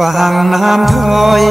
ฟังน้ำถอย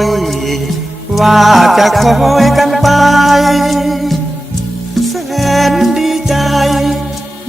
ว่าจะคอยกันไป แสนดีใจ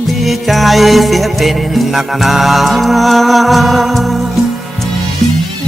ดีใจเสียเป็นหนักหนา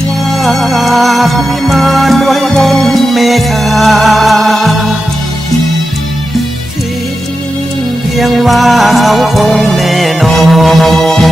ว่าพิมานไว้บนเมฆาคิดเพียงว่าเขาคงแน่นอน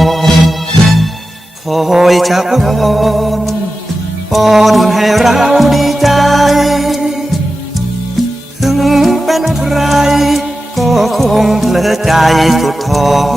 คอยจะอ้อน ป้อนให้เราดีใจ ถึงเป็นใคร ก็คงเพลอใจสุดทอน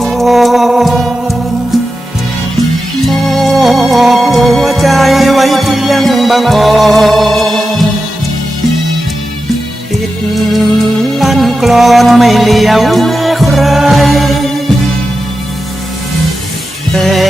มอบหัวใจไว้เพียงบางอ่อนปิดลั่นกลอนไม่เลี้ยวแลใครแต่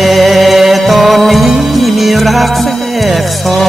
กซ้อ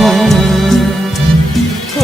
นโท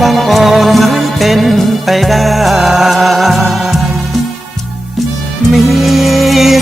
บางอ่อนไม่เป็นไปได้ มี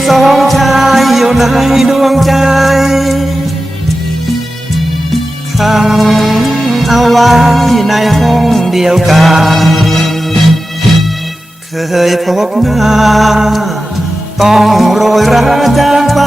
สองชายอยู่ในดวงใจขังเอาไว้ในห้องเดียวกัน เคยพบหน้า ต้องโรยราจาง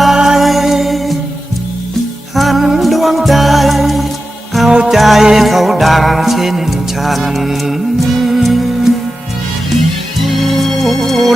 ใจเขาดังเช่นฉัน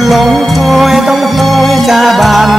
หลงคอยต้องคอยจาบัน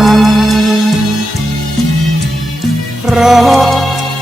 เพราะ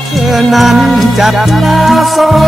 เธอนั้นจัดหน้าสอ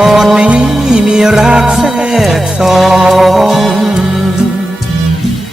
ตอนนี้มีรักแทรกซ้อน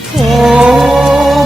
โท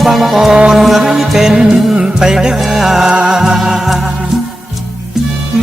บางอ่อนไม่เป็นไปได้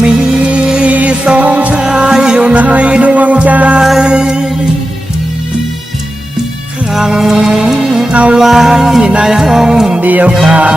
มีสองชายอยู่ในดวงใจขังเอาไว้ในห้องเดียวกัน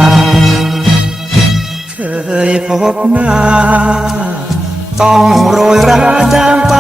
เคยพบหน้า ต้องโรยราจางไป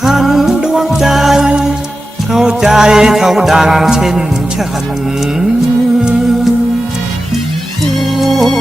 หันดวงใจเอาใจเขาดังเช่นฉัน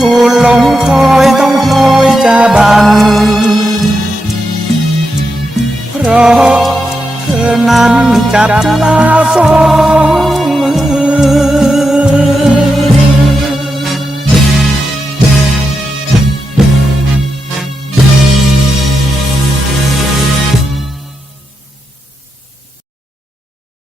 ผู้หลงคอยต้องคอยจะบัน เพราะเธอนั้นจัดลาสอง